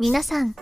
皆さん、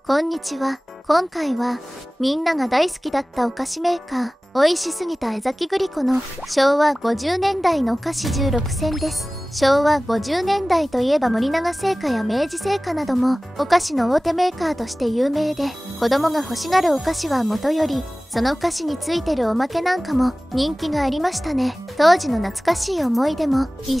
こんにちは。今回は、みんなが大好きだったお菓子メーカー、美味しすぎた江崎グリコの昭和50年代のお菓子16選です。昭和50年代といえば森永製菓や明治製菓などもお菓子の大手メーカーとして有名で子供が欲しがるお菓子はもとよりそのお菓子についてるおまけなんかも人気がありましたね。当時の懐かしい思い出も一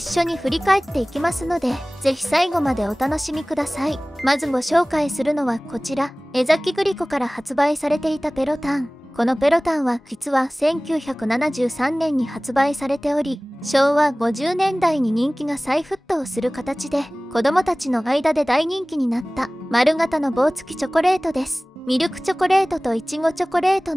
緒に振り返っていきますのでぜひ最後までお楽しみください。まずご紹介するのはこちら。江崎グリコから発売されていたペロタン。このペロタンは実は1973年に発売されており昭和50年代に人気が再沸騰する形で子供たちの間で大人気になった丸型の棒付きチョコレートです。ミルクチョコレートといちごチョコレート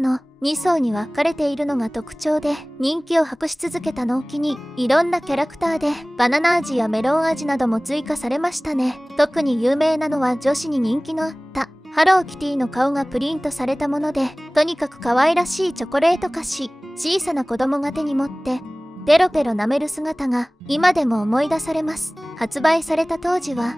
の2層に分かれているのが特徴で人気を博し続けたのを機にいろんなキャラクターでバナナ味やメロン味なども追加されましたね。特に有名なのは女子に人気のあったハローキティの顔がプリントされたもので、とにかく可愛らしいチョコレート菓子、小さな子供が手に持って、ペロペロ舐める姿が今でも思い出されます。発売された当時は、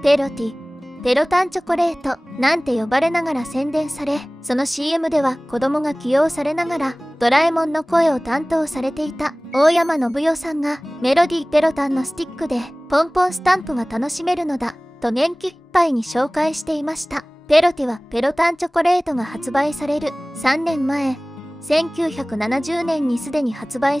ペロティ、ペロタンチョコレートなんて呼ばれながら宣伝され、その CM では子供が起用されながら、ドラえもんの声を担当されていた大山信代さんが、メロディーペロタンのスティックで、ポンポンスタンプが楽しめるのだ、と元気いっぱいに紹介していました。ペロテはペロタンチョコレートが発売される。3年前、1970年にすでに発売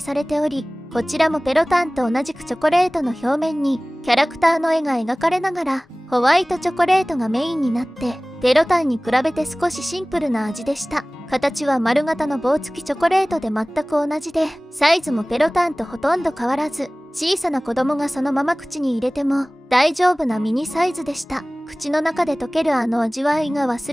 されており、こちらもペロタンと同じくチョコレートの表面にキャラクターの絵が描かれながらホワイトチョコレートがメインになってペロタンに比べて少しシンプルな味でした。形は丸型の棒付きチョコレートで全く同じでサイズもペロタンとほとんど変わらず小さな子供がそのまま口に入れても大丈夫なミニサイズでした。口の中で溶けるあの味わいが忘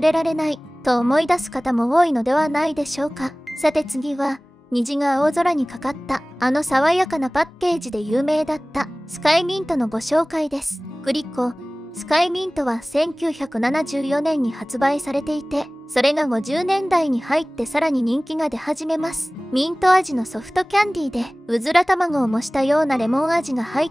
れられないと思い出す方も多いのではないでしょうか。さて次は虹が青空にかかったあの爽やかなパッケージで有名だったスカイミントのご紹介です。グリコスカイミントは1974年に発売されていてそれが50年代に入ってさらに人気が出始めます。ミント味のソフトキャンディーでうずら卵を模したようなレモン味が入っ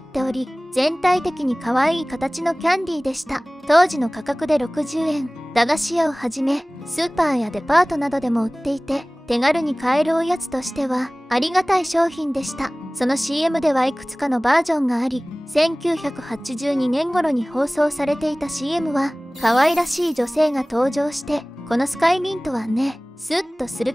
ており全体的に可愛い形のキャンディーでした。当時の価格で60円。駄菓子屋をはじめスーパーやデパートなどでも売っていて手軽に買えるおやつとしてはありがたい商品でした。その CM ではいくつかのバージョンがあり1982年頃に放送されていた CM は可愛らしい女性が登場してこのスカイミントはねスッとする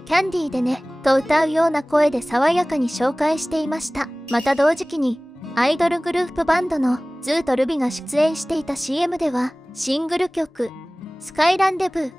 キャンディーでねと歌うような声で爽やかに紹介していました。また同時期にアイドルグループバンドのずうとるびが出演していた CM ではシングル曲スカイランデブー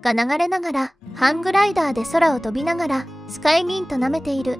が流れながらハングライダーで空を飛びながらスカイミント舐めている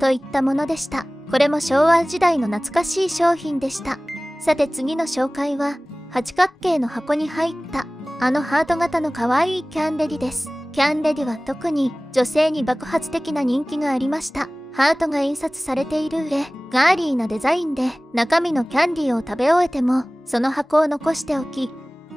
といったものでした。これも昭和時代の懐かしい商品でした。さて次の紹介は八角形の箱に入ったあのハート型の可愛いキャンレディです。キャンレディは特に女性に爆発的な人気がありました。ハートが印刷されている上ガーリーなデザインで中身のキャンディーを食べ終えてもその箱を残しておき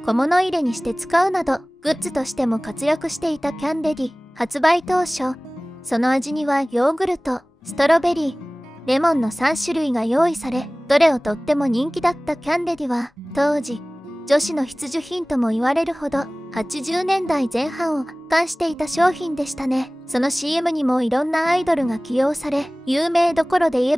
小物入れにして使うなどグッズとしても活躍していたキャンレディ発売当初その味にはヨーグルトストロベリーレモンの3種類が用意されどれをとっても人気だったキャンレディは当時女子の必需品とも言われるほど80年代前半を圧巻していた商品でしたね。その CM にもいろんなアイドルが起用され有名どころで言え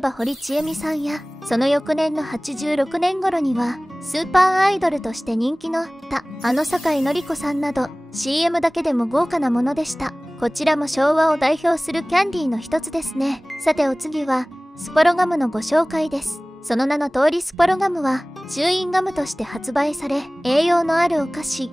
ば堀ちえみさんやその翌年の86年頃にはスーパーアイドルとして人気のたあの酒井紀子さんなど CM だけでも豪華なものでした。こちらも昭和を代表するキャンディーの一つですね。さてお次はスポロガムのご紹介です。その名の通りスポロガムはチューインガムとして発売され栄養のあるお菓子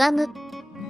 ガム。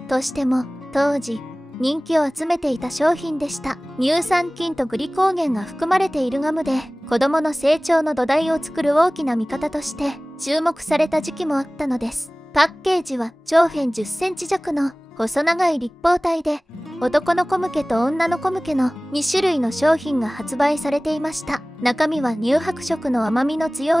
としても当時人気を集めていた商品でした。乳酸菌とグリコーゲンが含まれているガムで子どもの成長の土台を作る大きな味方として注目された時期もあったのです。パッケージは長辺10センチ弱の細長い立方体で男の子向けと女の子向けの2種類の商品が発売されていました。中身は乳白色の甘みの強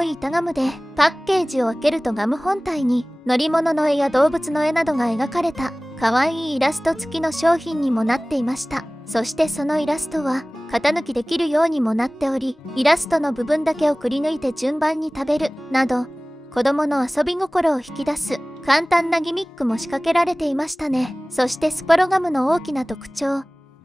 い板ガムでパッケージを開けるとガム本体に乗り物の絵や動物の絵などが描かれた可愛いイラスト付きの商品にもなっていました。そしてそのイラストは型抜きできるようにもなっておりイラストの部分だけをくり抜いて順番に食べるなど子供の遊び心を引き出す簡単なギミックも仕掛けられていましたね。そしてスポロガムの大きな特徴。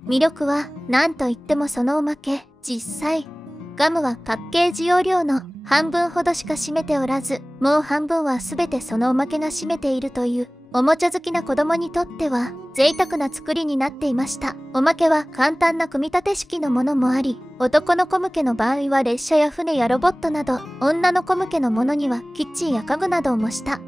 魅力は何と言ってもそのおまけ。実際、ガムはパッケージ容量の半分ほどしか占めておらず、もう半分は全てそのおまけが占めているという、おもちゃ好きな子供にとっては贅沢な作りになっていました。おまけは簡単な組み立て式のものもあり、男の子向けの場合は列車や船やロボットなど、女の子向けのものにはキッチンや家具などを模した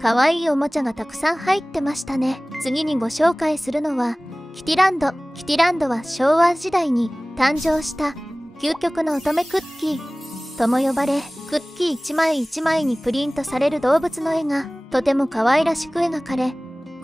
可愛いおもちゃがたくさん入ってましたね。次にご紹介するのは、キティランド。キティランドは昭和時代に誕生した究極の乙女クッキーとも呼ばれ、クッキー1枚1枚にプリントされる動物の絵がとても可愛らしく描かれ、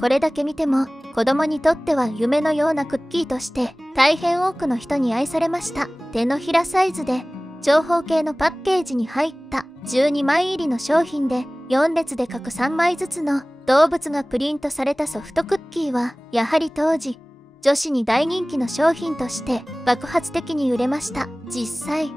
これだけ見ても子供にとっては夢のようなクッキーとして大変多くの人に愛されました。手のひらサイズで長方形のパッケージに入った12枚入りの商品で4列で各3枚ずつの動物がプリントされたソフトクッキーはやはり当時女子に大人気の商品として爆発的に売れました実際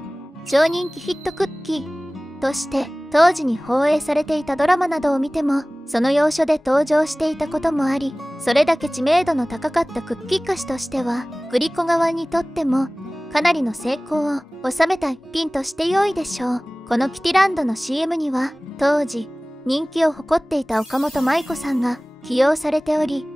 超人気ヒットクッキーとして当時に放映されていたドラマなどを見てもその要所で登場していたこともありそれだけ知名度の高かったクッキー菓子としてはグリコ側にとってもかなりの成功を収めた一品として良いでしょうこのキティランドの CM には当時人気を誇っていた岡本舞子さんが起用されており、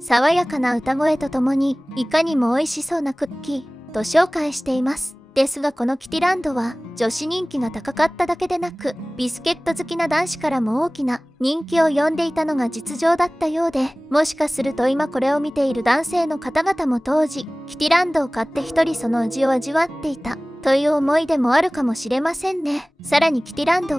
爽やかな歌声とともにいかにも美味しそうなクッキーと紹介しています。ですがこのキティランドは女子人気が高かっただけでなく、ビスケット好きな男子からも大きな人気を呼んでいたのが実情だったようで、もしかすると今これを見ている男性の方々も当時、キティランドを買って一人その味を味わっていたという思い出もあるかもしれませんね。さらにキティランド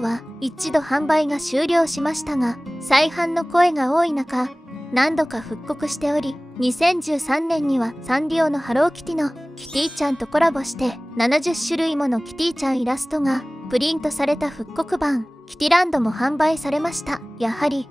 は一度販売が終了しましたが、再販の声が多い中、何度か復刻しており、2013年にはサンリオのハローキティのキティちゃんとコラボして70種類ものキティちゃんイラストがプリントされた復刻版キティランドも販売されました。やはり、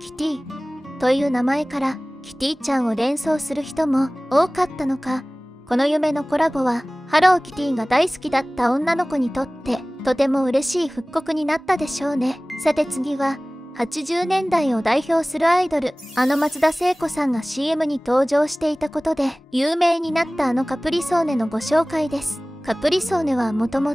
キティという名前からキティちゃんを連想する人も多かったのか、この夢のコラボはハローキティが大好きだった女の子にとってとても嬉しい復刻になったでしょうね。さて次は80年代を代表するアイドル、あの松田聖子さんが CM に登場していたことで有名になったあのカプリソーネのご紹介です。カプリソーネはもとも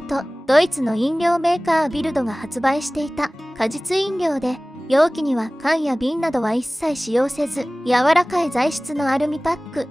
とドイツの飲料メーカービルドが発売していた果実飲料で容器には缶や瓶などは一切使用せず柔らかい材質のアルミパック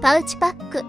パウチパック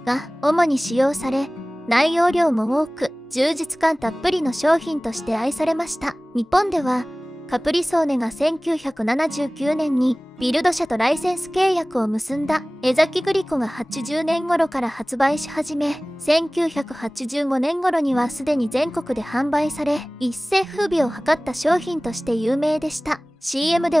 が主に使用され、内容量も多く、充実感たっぷりの商品として愛されました。日本では、カプリソーネが1979年にビルド社とライセンス契約を結んだ江崎グリコが80年頃から発売し始め、1985年頃にはすでに全国で販売され、一世風靡を図った商品として有名でした。CM で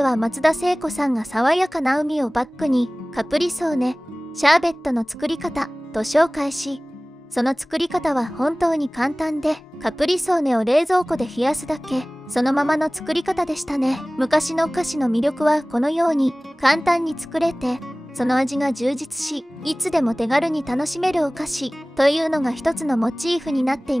は松田聖子さんが爽やかな海をバックに、カプリソーネ、シャーベットの作り方、と紹介し、その作り方は本当に簡単で、カプリソーネを冷蔵庫で冷やすだけ、そのままの作り方でしたね。昔のお菓子の魅力はこのように簡単に作れて、その味が充実し、いつでも手軽に楽しめるお菓子というのが一つのモチーフになってい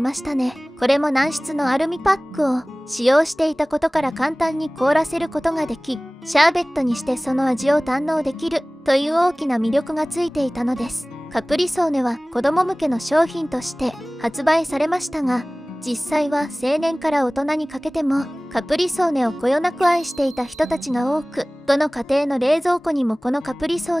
ましたね。これも軟質のアルミパックを使用していたことから簡単に凍らせることができ、シャーベットにしてその味を堪能できるという大きな魅力がついていたのです。カプリソーネは子供向けの商品として発売されましたが、実際は青年から大人にかけてもカプリソーネをこよなく愛していた人たちが多く、どの家庭の冷蔵庫にもこのカプリソー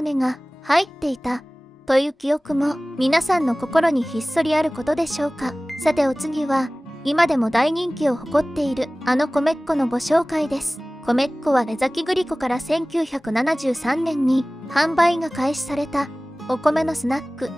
ネが入っていたという記憶も皆さんの心にひっそりあることでしょうか。さてお次は、今でも大人気を誇っているあの米っ子のご紹介です。米っ子はレザキグリコから1973年に販売が開始されたお米のスナック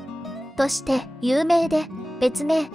として有名で別名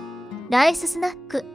ライススナック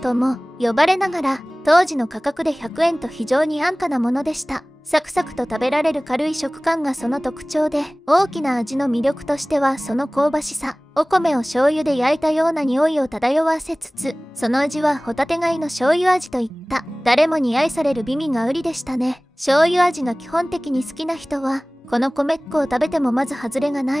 とも呼ばれながら当時の価格で100円と非常に安価なものでした。サクサクと食べられる軽い食感がその特徴で大きな味の魅力としてはその香ばしさお米を醤油で焼いたような匂いを漂わせつつその味はホタテ貝の醤油味といった誰もに愛される美味が売りでしたね。醤油味が基本的に好きな人はこの米っ子を食べてもまず外れがな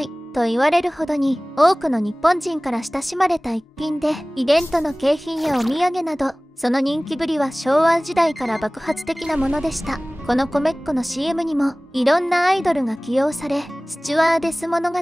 いと言われるほどに多くの日本人から親しまれた一品でイベントの景品やお土産などその人気ぶりは昭和時代から爆発的なものでした。この米っ子の CM にもいろんなアイドルが起用されスチュワーデス物語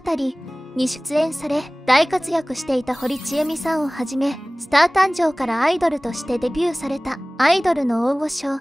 に出演され大活躍していた堀ちえみさんをはじめスター誕生からアイドルとしてデビューされたアイドルの大御所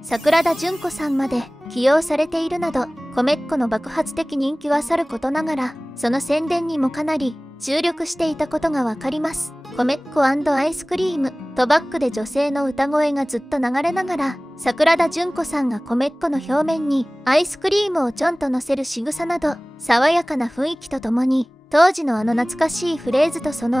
桜田淳子さんまで起用されているなど米っ子の爆発的人気はさることながらその宣伝にもかなり注力していたことがわかります。米っ子アイスクリーム。とバックで女性の歌声がずっと流れながら桜田淳子さんが米っ子の表面にアイスクリームをちょんと乗せる仕草など爽やかな雰囲気とともに当時のあの懐かしいフレーズとその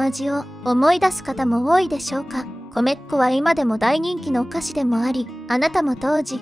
味を思い出す方も多いでしょうか。米っ子は今でも大人気のお菓子でもありあなたも当時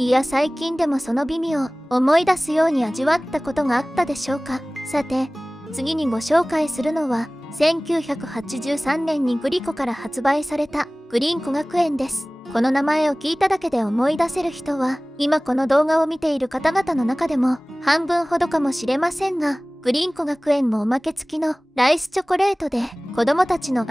いや最近でもその美味を思い出すように味わったことがあったでしょうか？さて次にご紹介するのは1983年にグリコから発売されたグリーン古学園です。この名前を聞いただけで思い出せる人は今この動画を見ている方々の中でも半分ほどかもしれませんがグリーン古学園もおまけ付きのライスチョコレートで子供たちの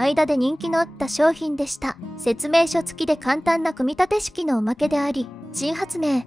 間で人気のあった商品でした。説明書付きで簡単な組み立て式のおまけであり新発明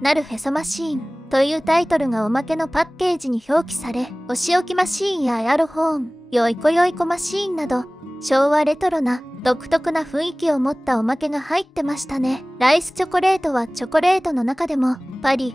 なるへそマシーンというタイトルがおまけのパッケージに表記されお仕置きマシーンやエアロホーンよいこよいこマシーンなど昭和レトロな独特な雰囲気を持ったおまけが入ってましたね。ライスチョコレートはチョコレートの中でもパリ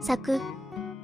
サク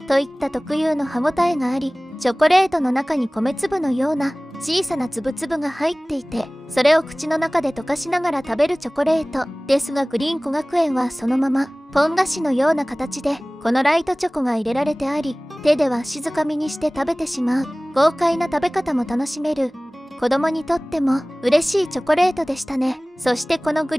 といった特有の歯ごたえがありチョコレートの中に米粒のような小さな粒々が入っていてそれを口の中で溶かしながら食べるチョコレートですがグリーン古学園はそのままポン菓子のような形でこのライトチョコが入れられてあり手では静かみにして食べてしまう。豪快な食べ方も楽しめる。子供にとっても嬉しいチョコレートでしたね。そしてこのグ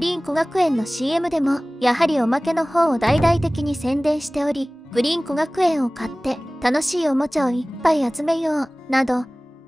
リーン古学園の CM でもやはりおまけの方を大々的に宣伝しておりグリーン古学園を買って楽しいおもちゃをいっぱい集めようなど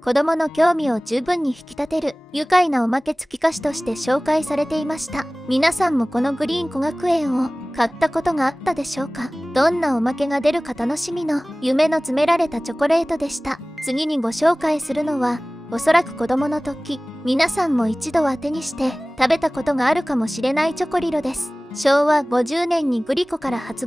子供の興味を十分に引き立てる愉快なおまけ付き菓子として紹介されていました。皆さんもこのグリーン古学園を買ったことがあったでしょうか？どんなおまけが出るか楽しみの夢の詰められたチョコレートでした。次にご紹介するのはおそらく子供の時皆さんも一度は手にして食べたことがあるかもしれないチョコリロです。昭和50年にグリコから発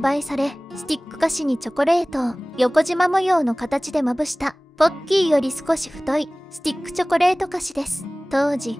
売されスティック菓子にチョコレートを横縞模様の形でまぶしたポッキーより少し太いスティックチョコレート菓子です。当時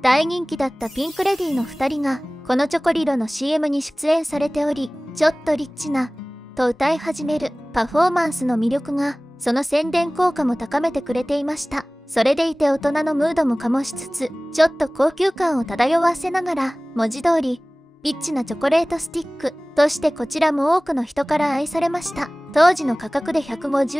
大人気だったピンクレディの2人がこのチョコリロの CM に出演されておりちょっとリッチなと歌い始めるパフォーマンスの魅力がその宣伝効果も高めてくれていました。それでいて大人のムードも醸しつつちょっと高級感を漂わせながら文字通りリッチなチョコレートスティックとしてこちらも多くの人から愛されました。当時の価格で150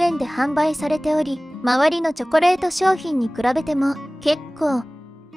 円で販売されており周りのチョコレート商品に比べても結構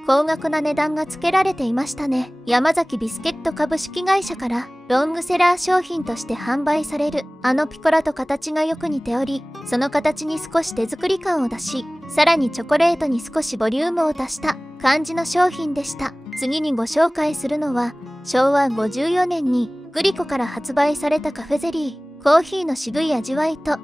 高額な値段がつけられていましたね。山崎ビスケット株式会社からロングセラー商品として販売されるあのピコラと形がよく似ておりその形に少し手作り感を出しさらにチョコレートに少しボリュームを足した感じの商品でした。次にご紹介するのは昭和54年にグリコから発売されたカフェゼリー。コーヒーの渋い味わいと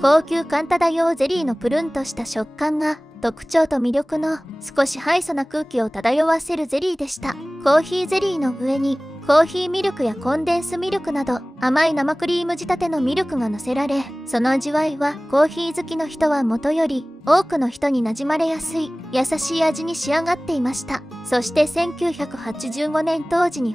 高級カンタダ用ゼリーのプルンとした食感が特徴と魅力の少しハイソな空気を漂わせるゼリーでした。コーヒーゼリーの上にコーヒーミルクやコンデンスミルクなど甘い生クリーム仕立てのミルクが乗せられその味わいはコーヒー好きの人はもとより多くの人に馴染まれやすい優しい味に仕上がっていました。そして1985年当時に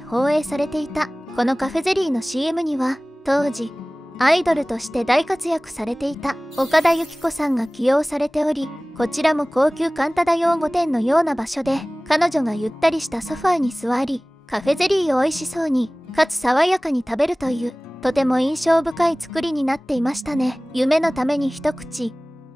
放映されていたこのカフェゼリーの CM には当時アイドルとして大活躍されていた岡田由紀子さんが起用されておりこちらも高級カンタダ用語店のような場所で彼女がゆったりしたソファーに座りカフェゼリーを美味しそうにかつ爽やかに食べるというとても印象深い作りになっていましたね。夢のために一口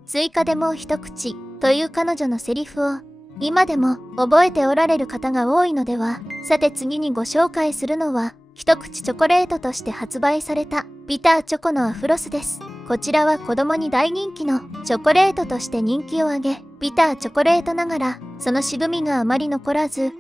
追加でもう一口という彼女のセリフを今でも覚えておられる方が多いのでは。さて次にご紹介するのは一口チョコレートとして発売されたビターチョコのアフロスです。こちらは子供に大人気のチョコレートとして人気を上げビターチョコレートながらその渋みがあまり残らず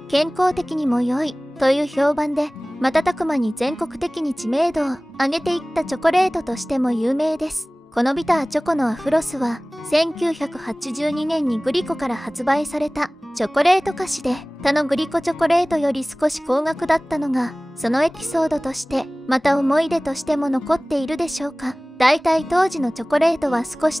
健康的にも良いという評判で瞬く間に全国的に知名度を上げていったチョコレートとしても有名です。このビターチョコのアフロスは1982年にグリコから発売されたチョコレート菓子で他のグリコチョコレートより少し高額だったのがそのエピソードとしてまた思い出としても残っているでしょうか。だいたい当時のチョコレートは少し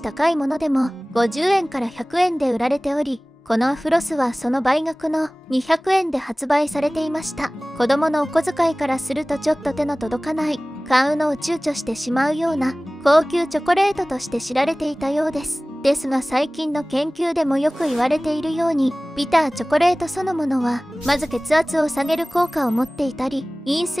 高いものでも50円から100円で売られておりこのフロスはその倍額の200円で発売されていました。子供のお小遣いからするとちょっと手の届かない。買うのを躊躇してしまうような。高級チョコレートとして知られていたようです。ですが最近の研究でもよく言われているようにビターチョコレートそのものはまず血圧を下げる効果を持っていたりインス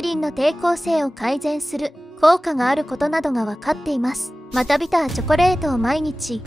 リンの抵抗性を改善する効果があることなどが分かっています。またビターチョコレートを毎日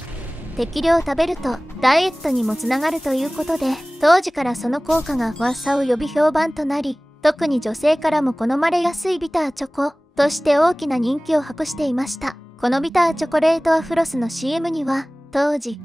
適量食べるとダイエットにもつながるということで当時からその効果が噂を呼び評判となり特に女性からも好まれやすいビターチョコとして大きな人気を博していました。このビターチョコレートアフロスの CM には当時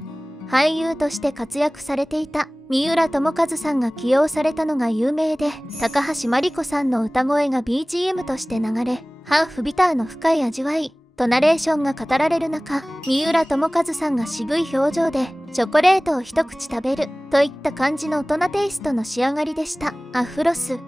俳優として活躍されていた三浦友和さんが起用されたのが有名で高橋真理子さんの歌声が BGM として流れハーフビターの深い味わい。とナレーションが語られる中三浦友和さんが渋い表情でチョコレートを一口食べるといった感じの大人テイストの仕上がりでした。アフロス。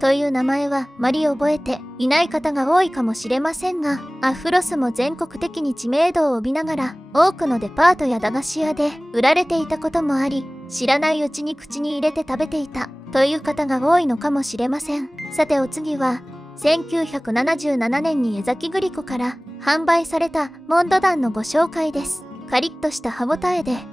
という名前はまり覚えていない方が多いかもしれませんがアフロスも全国的に知名度を帯びながら多くのデパートや駄菓子屋で売られていたこともあり知らないうちに口に入れて食べていたという方が多いのかもしれません。さてお次は1977年に江崎グリコから販売されたモンドダンのご紹介です。カリッとした歯ごたえで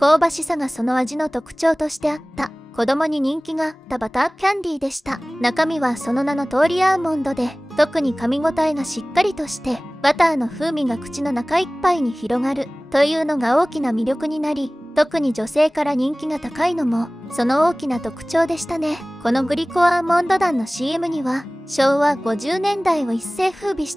香ばしさがその味の特徴としてあった。子供に人気があったバターキャンディーでした。中身はその名の通りアーモンドで特に噛み応えがしっかりとしてバターの風味が口の中いっぱいに広がるというのが大きな魅力になり特に女性から人気が高いのもその大きな特徴でしたね。このグリコアーモンド団の CM には昭和50年代を一世風靡し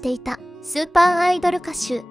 ていた。スーパーアイドル歌手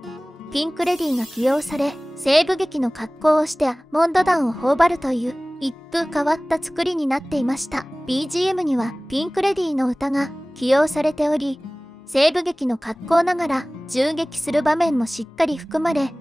ピンク・レディーが起用され西部劇の格好をしてアモンド団を頬張るという一風変わった作りになっていました。BGM にはピンク・レディーの歌が起用されており西部劇の格好ながら銃撃する場面もしっかり含まれ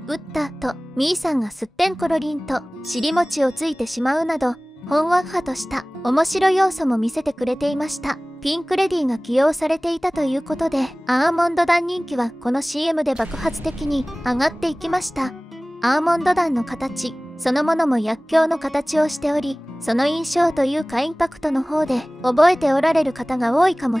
撃った後ミーさんがすってんころりんと尻餅をついてしまうなどほんわかとした面白要素も見せてくれていました。ピンク・レディーが起用されていたということでアーモンド団人気はこの CM で爆発的に上がっていきました。アーモンド団の形そのものも薬莢の形をしておりその印象というかインパクトの方で覚えておられる方が多いかも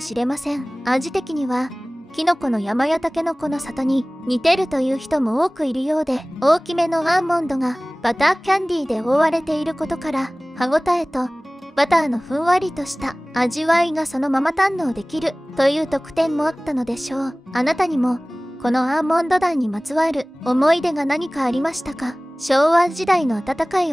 しれません。味的にはキノコの山やタケノコの里に似てるという人も多くいるようで大きめのアーモンドがバターキャンディーで覆われていることから歯ごたえとバターのふんわりとした味わいがそのまま堪能できるという特典もあったのでしょうあなたにもこのアーモンド団にまつわる思い出が何かありましたか？昭和時代の温かい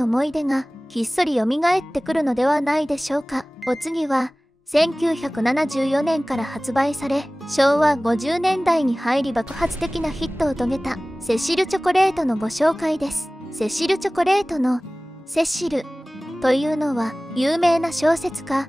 思い出がひっそり蘇ってくるのではないでしょうか？お次は、1974年から発売され、昭和50年代に入り爆発的なヒットを遂げたセシルチョコレートのご紹介です。セシルチョコレートのセシルというのは有名な小説家、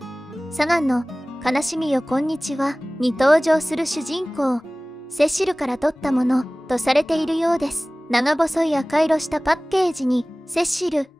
サガンの悲しみよこんにちはに登場する主人公、セシルから取ったものとされているようです。長細い赤色したパッケージにセシル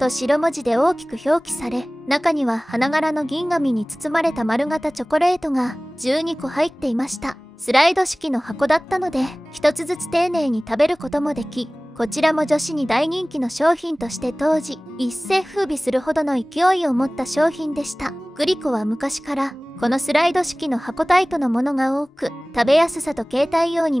と白文字で大きく表記され中には花柄の銀紙に包まれた丸型チョコレートが12個入っていましたスライド式の箱だったので一つずつ丁寧に食べることもできこちらも女子に大人気の商品として当時一世風靡するほどの勢いを持った商品でした。グリコは昔からこのスライド式の箱タイプのものが多く食べやすさと携帯用に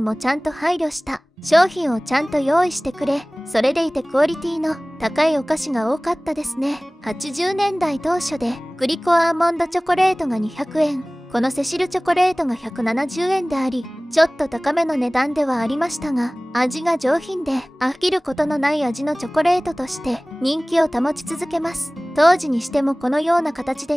もちゃんと配慮した。商品をちゃんと用意してくれ。それでいてクオリティの高いお菓子が多かったですね。80年代当初でグリコアーモンドチョコレートが200円。このセシルチョコレートが170円でありちょっと高めの値段ではありましたが味が上品で飽きることのない味のチョコレートとして人気を保ち続けます。当時にしてもこのような形で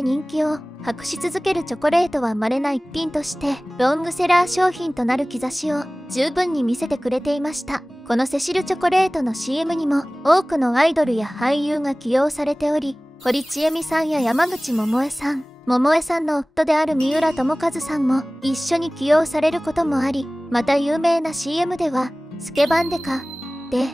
人気を博し続けるチョコレートは稀な一品としてロングセラー商品となる兆しを十分に見せてくれていました。このセシルチョコレートの CM にも多くのアイドルや俳優が起用されており堀ちえみさんや山口百恵さん桃江さんの夫である三浦友和さんも一緒に起用されることもありまた有名な CM ではスケバンデカで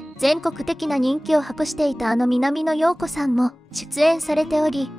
全国的な人気を博していたあの南野陽子さんも出演されており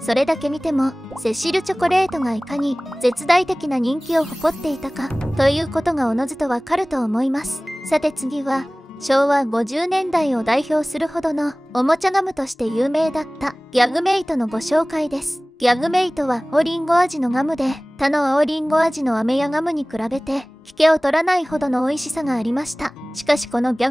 それだけ見てもセシルチョコレートがいかに絶大的な人気を誇っていたかということがおのずとわかると思います。さて次は昭和50年代を代表するほどのおもちゃガムとして有名だったギャグメイトのご紹介です。ギャグメイトはオリンゴ味のガムで他の青リンゴ味の飴やガムに比べて引けを取らないほどの美味しさがありました。しかしこのギャ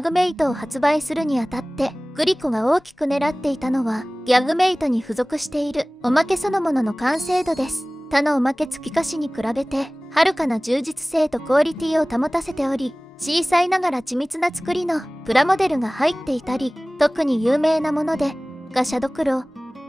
グメイトを発売するにあたってグリコが大きく狙っていたのはギャグメイトに付属しているおまけそのものの完成度です。他のおまけ付き菓子に比べてはるかな充実性とクオリティを保たせており小さいながら緻密な作りのプラモデルが入っていたり特に有名なものでガシャドクロ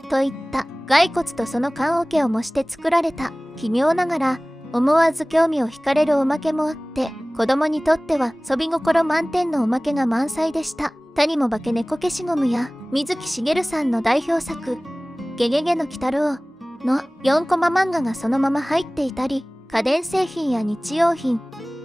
といった。骸骨とその棺桶を模して作られた。奇妙ながら思わず興味を惹かれるおまけもあって子供にとっては遊び心満点のおまけが満載でした。他にも化け猫消しゴムや水木しげるさんの代表作「ゲゲゲの鬼太郎」の4コマ漫画がそのまま入っていたり家電製品や日用品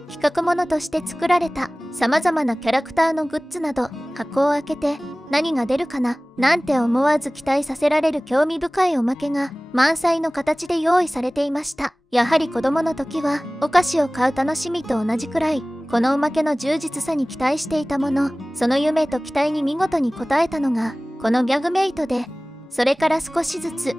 比較物として作られた様々なキャラクターのグッズなど箱を開けて何が出るかな？なんて思わず期待させられる興味深いおまけが満載の形で用意されていました。やはり子供の時はお菓子を買う楽しみと同じくらいこのおまけの充実さに期待していたものその夢と期待に見事に応えたのがこのギャグメイトでそれから少しずつ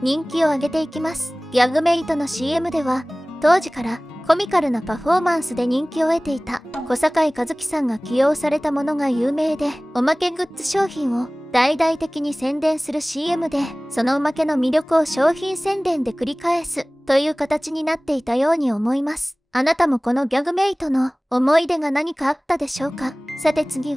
人気を上げていきます。ギャグメイトの CM では当時からコミカルなパフォーマンスで人気を得ていた小堺一樹さんが起用されたものが有名でおまけグッズ商品を大々的に宣伝する CM でそのおまけの魅力を商品宣伝で繰り返すという形になっていたように思います。あなたもこのギャグメイトの思い出が何かあったでしょうか？さて次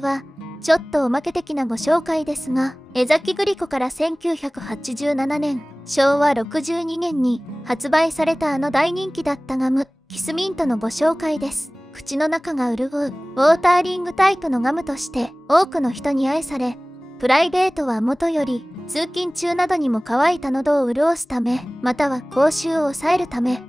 はちょっとおまけ的なご紹介ですが江崎グリコから1987年昭和62年に発売されたあの大人気だったガム。キスミントのご紹介です。口の中が潤うウォーターリングタイプのガムとして多くの人に愛されプライベートはもとより通勤中などにも乾いた喉を潤すためまたは口臭を抑えるため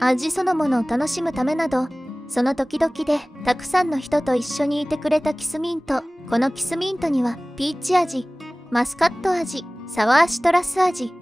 味そのものを楽しむためなどその時々でたくさんの人と一緒にいてくれたキスミント。このキスミントにはピーチ味マスカット味サワーシトラス味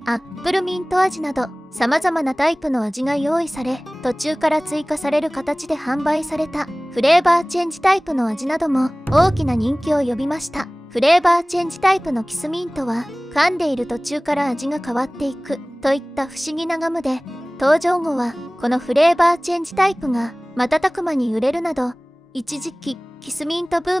アップルミント味など様々なタイプの味が用意され途中から追加される形で販売されたフレーバーチェンジタイプの味なども大きな人気を呼びました。フレーバーチェンジタイプのキスミントは噛んでいる途中から味が変わっていくといった不思議なガムで登場後はこのフレーバーチェンジタイプが瞬く間に売れるなど一時期キスミントブー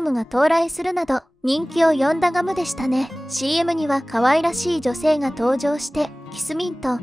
ムが到来するなど人気を呼んだガムでしたね。CM には可愛らしい女性が登場してキスミント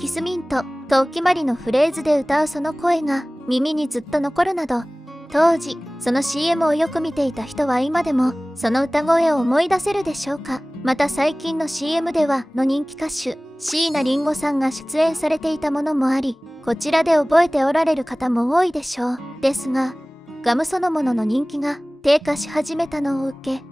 キスミントとお決まりのフレーズで歌うその声が耳にずっと残るなど当時その CM をよく見ていた人は今でもその歌声を思い出せるでしょうか？また最近の CM ではの人気歌手椎名林檎さんが出演されていたものもありこちらで覚えておられる方も多いでしょう。ですがガムそのものの人気が低下し始めたのを受け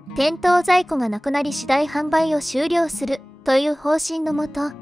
店頭在庫がなくなり次第販売を終了するという方針のもと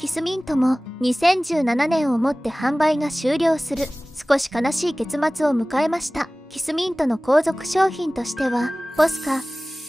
キスミントも2017年をもって販売が終了する。少し悲しい結末を迎えました。キスミントの後続商品としてはポスカ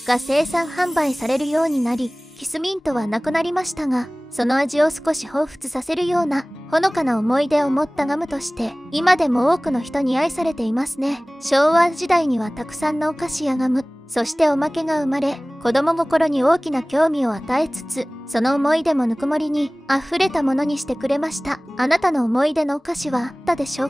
が生産販売されるようになりキスミントはなくなりましたがその味を少し彷彿させるようなほのかな思い出を持ったガムとして今でも多くの人に愛されていますね。昭和時代にはたくさんのお菓子やガムそしておまけが生まれ子供心に大きな興味を与えつつその思い出もぬくもりに溢れたものにしてくれました。あなたの思い出のお菓子はあったでしょう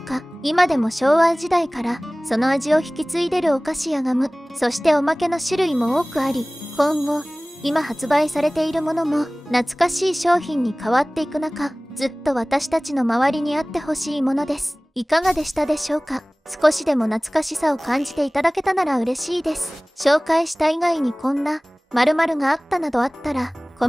か？今でも昭和時代からその味を引き継いでるお菓子やガムそしておまけの種類も多くあり今後今発売されているものも懐かしい商品に変わっていく中ずっと私たちの周りにあってほしいものですいかがでしたでしょうか？少しでも懐かしさを感じていただけたなら嬉しいです。紹介した以外にこんな〇〇があったなどあったらコ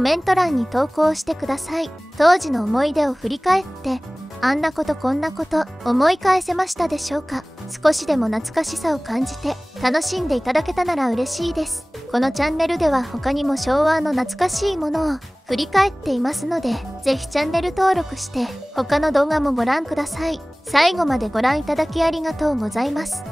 メント欄に投稿してください。当時の思い出を振り返ってあんなことこんなこと思い返せましたでしょうか？少しでも懐かしさを感じて楽しんでいただけたなら嬉しいです。このチャンネルでは他にも昭和の懐かしいものを振り返っていますので、ぜひチャンネル登録して他の動画もご覧ください。最後までご覧いただきありがとうございます。